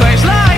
place like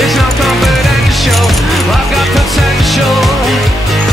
It's not confidential. I've got potential.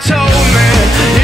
told me.